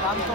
tanto.